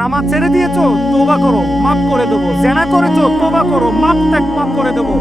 নামাজ ছেড়ে দিয়েছ তোবা করো, মাফ করে দেবো। জেনা করেছ তোবা করো মাফ ত্যাগ মাফ করে দেবো।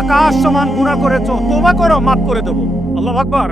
আকাশ সমান গুণা করেছ তোবা করো মাফ করে দেবো। আল্লাহ আকবার।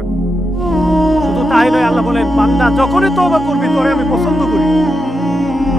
শুধু তাই নয়, আল্লাহ বলেন, বান্দা যখনই তোবা করবি, তোরে আমি পছন্দ করি।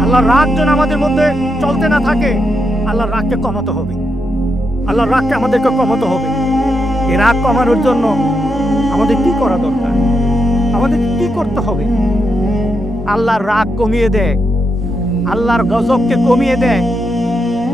আল্লাহর রাগ যেন আমাদের মধ্যে চলতে না থাকে, আল্লাহর রাগকে কমাতে হবে। আল্লাহর রাগকে আমাদেরকে কমাতে হবে। এই রাগ কমানোর জন্য আমাদের কি করা দরকার? আমাদের কি করতে হবে? আল্লাহর রাগ কমিয়ে দেয়। আল্লাহর গজবকে কমিয়ে দেয়।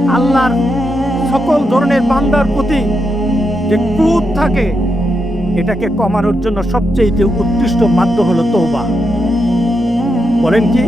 আল্লাহর সকল ধরনের বান্দার প্রতি যে ক্রুদ থাকে, এটাকে কমানোর জন্য সবচেয়ে উৎকৃষ্ট মাধ্যম হলো তৌবা বলেন কি?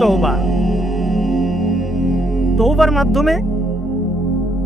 তৌবা তৌবার মাধ্যমে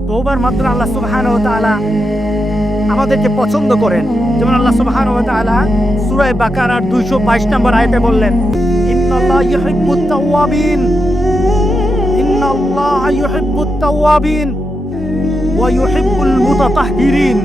তৌবার মাধ্যমে আল্লাহ তাআলা আমাদেরকে পছন্দ করেন। যেমন আল্লাহ সুবহানাহু ওয়া তাআলা সূরা বাকারার 222 নম্বর আয়তে বললেন ইন্নাল্লাহ ইউহিব্বুত তাওয়াবিন। ইন্নাল্লাহ ইউহিব্বুত তাওয়াবিন। ওয়া ইউহিব্বুল মুতাতাহহিরিন।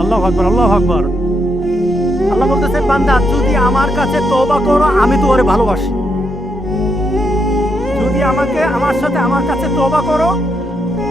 আল্লাহু আকবার আল্লাহু আকবার। আল্লাহ বলতেছেন, বান্দা, যদি আমার কাছে তওবা করো, আমি তোমারে ভালোবাসি। যদি আমাকে, আমার সাথে আমার কাছে তওবা করো,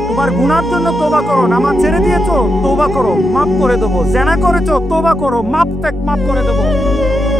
তোমার গুনার জন্য তোবা করো, নামাজ ছেড়ে দিয়েছ তোবা করো, মাফ করে দেবো। জেনা করেছ তোবা করো মাফ ত্যাগ মাফ করে দেবো।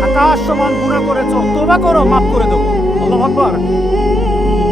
আকাশ সমান গুণা করেছ তোবা করো, মাফ করে দেবো। আল্লাহ আকবার।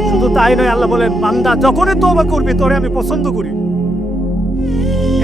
শুধু তাই নয়, আল্লাহ বলেন, বান্দা, যখনই তোবা করবি, তোরে আমি পছন্দ করি।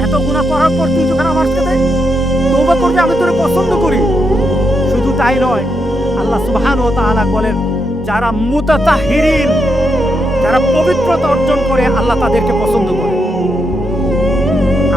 এত গুণা করার পর তুই যখন আমার সাথে তোবা করবি, আমি তোরে পছন্দ করি। শুধু তাই নয়, আল্লাহ সুবহান ও তাআলা বলেন, যারা মুতাতাহিরিন, যারা পবিত্রতা অর্জন করে, আল্লাহ তাদেরকে পছন্দ করে।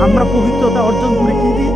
আমরা পবিত্রতা অর্জন করি কি দিয়ে?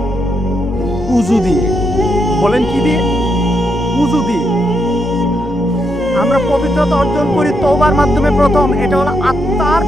উজু দিয়ে। বলেন কি দিয়ে? উজু দিয়ে আমরা পবিত্রতা অর্জন করি তওবার মাধ্যমে প্রথম, এটা হলো আত্মার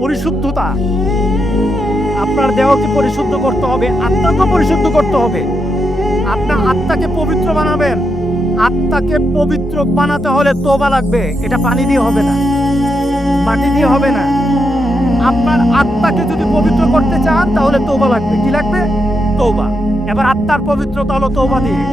পরিশুদ্ধতা। আপনার দেহকে পরিশুদ্ধ করতে হবে, আত্মাকে পরিশুদ্ধ করতে হবে। আপনার আত্মাকে পবিত্র বানাবেন। আত্মাকে পবিত্র বানাতে হলে তোবা লাগবে। এটা পানি দিয়ে হবে না, মাটি দিয়ে হবে না। আপনার আত্মাকে যদি পবিত্র করতে চান, তাহলে তোবা লাগবে। কি লাগবে? তোবা এবার আত্মার পবিত্রতা হলো তোবা দিয়ে।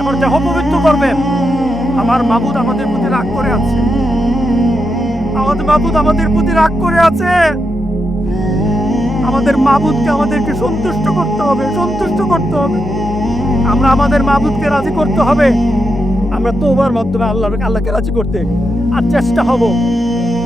এবার দেহ পবিত্র করবেন। আমার মাবুদ আমাদের প্রতি রাগ করে আছে। আমাদের মাবুদ আমাদের প্রতি রাগ করে আছে। আমাদের মাবুদকে আমাদেরকে সন্তুষ্ট করতে হবে, সন্তুষ্ট করতে হবে। আমরা আমাদের মাবুদকে রাজি করতে হবে। আমরা তোবার মাধ্যমে আল্লাহ আল্লাহকে রাজি করতে আর চেষ্টা হব।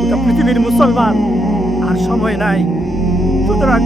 গোটা পৃথিবীর মুসলমান আর সময় নাই। সুতরাং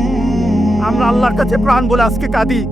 আমরা আল্লাহর কাছে প্রাণ বলে আজকে কাঁদি।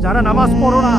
যারা নামাজ পড়ো না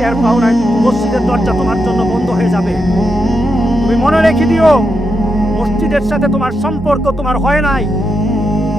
টের পাও মসজিদের দরজা তোমার জন্য বন্ধ হয়ে যাবে। তুমি মনে রেখে দিও, মসজিদের সাথে তোমার সম্পর্ক তোমার হয় নাই।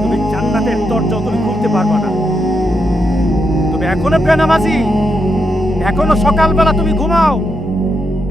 তুমি জান্নাতের দরজা তুমি খুলতে পারবে না। তুমি এখনও বেনামাজি এখনও সকালবেলা তুমি ঘুমাও,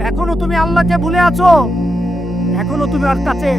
এখনও তুমি আল্লাহকে ভুলে আছো, এখনও তুমি আর কাছে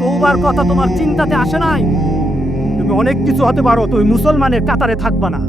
তৌবার কথা তোমার চিন্তাতে আসে নাই। তুমি অনেক কিছু হতে পারো, তুমি মুসলমানের কাতারে থাকবা না।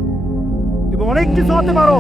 তুমি অনেক কিছু হতে পারো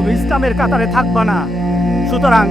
তুমি ইসলামের কাতারে থাকবা না। সুতরাং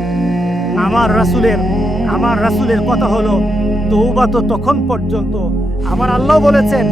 আমার রাসূলের আমার রাসূলের কথা হলো তৌবা তো তখন পর্যন্ত। আমার আল্লাহ বলেছেন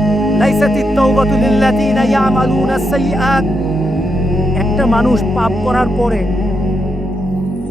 একটা মানুষ পাপ করার পরে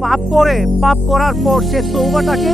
পাপ করে, পাপ করার পর সে তৌবাটাকে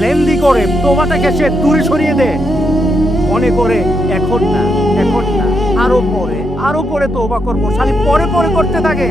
লেন্দি করে তৌবাটাকে সে দূরে সরিয়ে দেয়। মনে করে, এখন না এখন না, আরও পরে আরও পরে তৌবা করব, খালি পরে পরে করতে থাকে।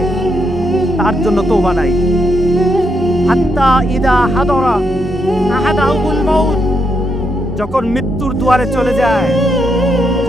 তার জন্য তৌবা নাই। হাত্তা ইদা হাদরা আহাদাহুল মাউত, যখন মৃত্যুর দুয়ারে চলে যায়,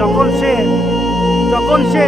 যখন সে যখন সে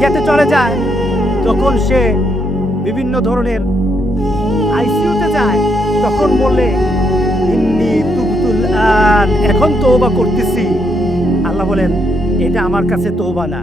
ইয়েতে চলে যায়, তখন সে বিভিন্ন ধরনের আইসিইউতে যায়, তখন বলে, ইন্নি তুবতুল আন, এখন তওবা করতেছি। আল্লাহ বলেন, এটা আমার কাছে তওবা না।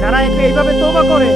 যারা একটু এইভাবে তওবা করে,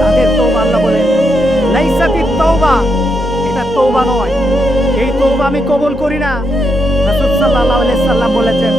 তাদের তওবা আল্লাহ বলেন লাইসাতি তওবা। এটা তওবা নয়। এই তওবা আমি কবুল করি না। রাসূল সাল্লাল্লাহু আলাইহি সাল্লাম বলেছেন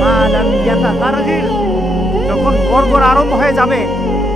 মা লাম ইয়াতাগারগির যখন গড়গড় আরম্ভ হয়ে যাবে,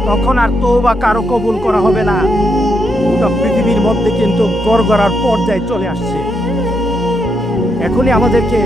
তখন আর তওবা কারও কবুল করা হবে না। গোটা পৃথিবীর মধ্যে কিন্তু গড়গড়ার পর্যায়ে চলে আসছে। এখনই আমাদেরকে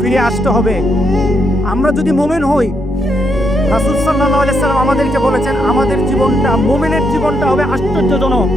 ফিরে আসতে হবে। আমরা যদি মোমেন হই রাসুল সাল্লাহ সাল্লাম আমাদেরকে বলেছেন, আমাদের জীবনটা, মোমেনের জীবনটা হবে আশ্চর্যজনক।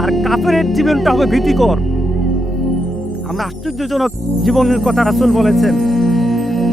আর কাফেরের জীবনটা হবে ভীতিকর। আমরা আশ্চর্যজনক জীবনের কথা রাসুল বলেছেন।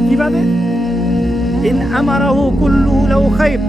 কীভাবে? ইন আমারাহু কুল্লু লাহু খাইর।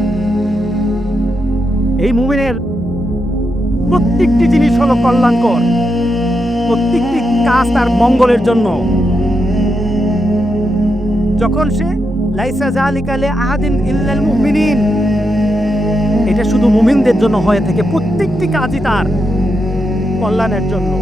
এই মুমিনের প্রত্যেকটি জিনিস হলো কল্যাণকর। প্রত্যেকটি কাজ তার মঙ্গলের জন্য। যখন সে লাইসা জালিকালে আহাদিন ইল্লাল এটা শুধু মুমিনদের জন্য হয়ে থাকে, প্রত্যেকটি কাজই তার কল্যাণের জন্য।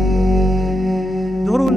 ধরুন,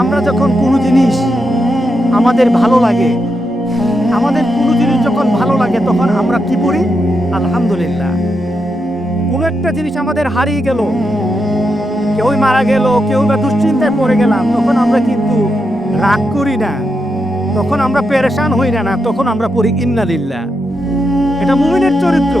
আমরা যখন কোনো জিনিস আমাদের ভালো লাগে, আমাদের কোনো জিনিস যখন ভালো লাগে, তখন আমরা কি করি আলহামদুলিল্লাহ। কোনো একটা জিনিস আমাদের হারিয়ে গেল কেউ মারা গেল কেউ বা দুশ্চিন্তায় পড়ে গেলাম, তখন আমরা কিন্তু রাগ করি না। তখন আমরা পেরেশান হই না না, তখন আমরা পড়ি ইন্নালিল্লাহ এটা মুমিনের চরিত্র।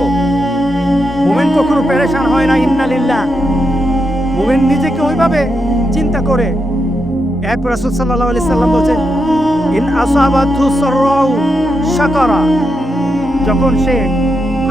মুমিন কখনো পেরেশান হয় না ইন্নালিল্লাহ মুমিন নিজেকে ওইভাবে চিন্তা করে। এক রাসূল সাল্লাল্লাহু আলাইহি সাল্লাম বলছেন ইন আসাবাতু সাররাউ শাকারা। যখন সে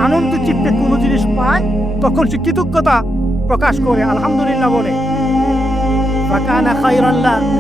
আনন্দ চিত্তে কোনো জিনিস পায়, তখন সে কৃতজ্ঞতা প্রকাশ করে, আলহামদুলিল্লাহ বলে।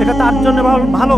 এটা তার জন্য ভালো।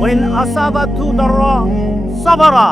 ওয়াইন আসাবাতু দাররা সাবারা।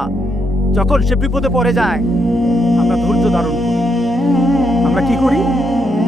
যখন সে বিপদে পড়ে যায়, আমরা ধৈর্য ধারণ করি। আমরা কি করি?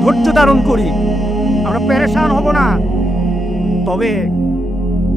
ধৈর্য ধারণ করি। আমরা পেরেশান হব না। তবে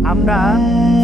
আমরা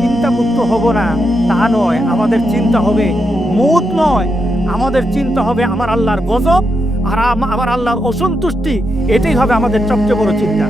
চিন্তামুক্ত হব না। তা নয়, আমাদের চিন্তা হবে মৌত নয়। আমাদের চিন্তা হবে আমার আল্লাহর গজব আর আমার আল্লাহর অসন্তুষ্টি। এটাই হবে আমাদের সবচেয়ে বড় চিন্তা।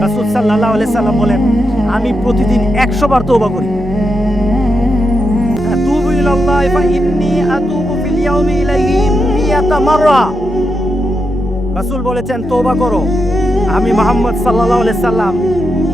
রাসুল সাল্লাহ সাল্লাম বলেন আমি প্রতিদিন একশো বার তৌবা করি। মাররা। বলেছেন, তওবা করো। আমি মোহাম্মদ আলাইহি সাল্লাম,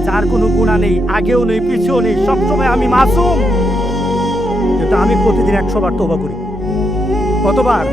যার কোনো গুনাহ নেই, আগেও নেই, পিছেও নেই সবসময় আমি মাসুম। কিন্তু আমি প্রতিদিন একশো বার তওবা করি। কতবার?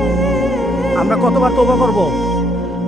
আমরা কতবার তওবা করব?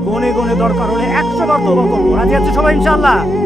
গনে গনে দরকার হলে একশো বার তওবা করব। রাজি আছে সবাই ইনশাআল্লাহ? তাহলে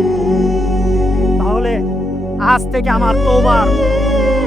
আজ থেকে আমার তৌবার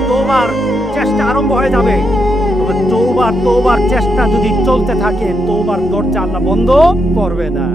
তৌবার চেষ্টা আরম্ভ হয়ে যাবে। তবে তোবার তৌবার চেষ্টা যদি চলতে থাকে তৌবার দরজা আল্লাহ বন্ধ করবে না।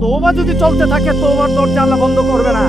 তৌবা যদি চলতে থাকে তৌবার দরজা আল্লাহ বন্ধ করবে না।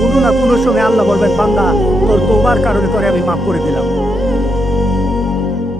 কোনো না কোনো সময় আল্লাহ বলবেন, বান্দা, তোর তোবার কারণে তোরে আমি মাফ করে দিলাম।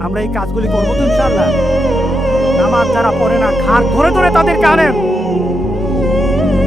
আমরা এই কাজগুলি করব তো ইনশাআল্লাহ। নামাজ যারা পড়ে না, ঘাড় ধরে ধরে তাদেরকে আনেন।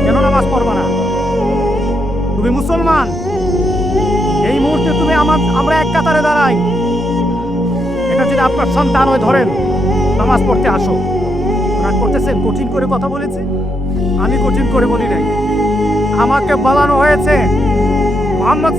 কেন নামাজ পড়বা না? তুমি মুসলমান? মুহূর্তে তুমি আমার, আমরা এক কাতারে দাঁড়াই। এটা যদি আপনার সন্তান হয়ে, ধরেন, নামাজ পড়তে আসো। রাগ করতেছেন, কঠিন করে কথা বলেছে? আমি কঠিন করে বলি নাই। আমাকে বলানো হয়েছে, মোহাম্মদ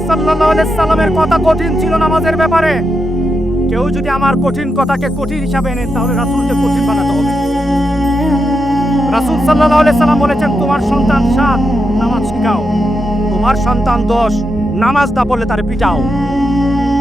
আলাইহি সাল্লামের কথা কঠিন ছিল নামাজের ব্যাপারে। কেউ যদি আমার কঠিন কথাকে কঠিন হিসাবে নেন তাহলে রাসূলকে কঠিন বানাতে হবে। রাসূল আলাইহি সাল্লাম বলেছেন, তোমার সন্তান সাত, নামাজ শিখাও। তোমার সন্তান দশ নামাজ না পড়লে তারে পিটাও।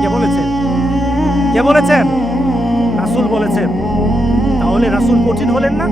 কে বলেছেন? কে বলেছেন? রাসূল বলেছেন। তাহলে রাসূল কঠিন হলেন না?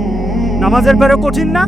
নামাজের ব্যাপারে কঠিন না?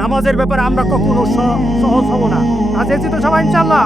নামাজের ব্যাপারে আমরা কখনো সহজ হব না। আজ এসেছি তো সবাই ইনশাল্লাহ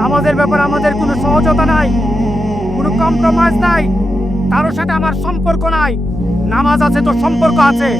নামাজের ব্যাপারে আমাদের কোনো সহজতা নাই, কোনো কম্প্রোমাইজ নাই, কারোর সাথে আমার সম্পর্ক নাই। নামাজ আছে তো সম্পর্ক আছে।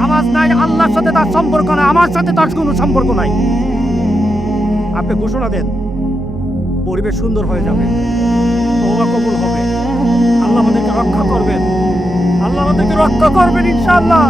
নামাজ নাই, আল্লাহর সাথে তার সম্পর্ক নাই, আমার সাথে তার কোনো সম্পর্ক নাই। আপনি ঘোষণা দেন। পরিবেশ সুন্দর হয়ে যাবে। কবুল হবে। আল্লাহ আমাদেরকে রক্ষা করবেন। আল্লাহ আমাদেরকে রক্ষা করবেন, ইনশাআল্লাহ।